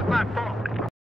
That's my fault.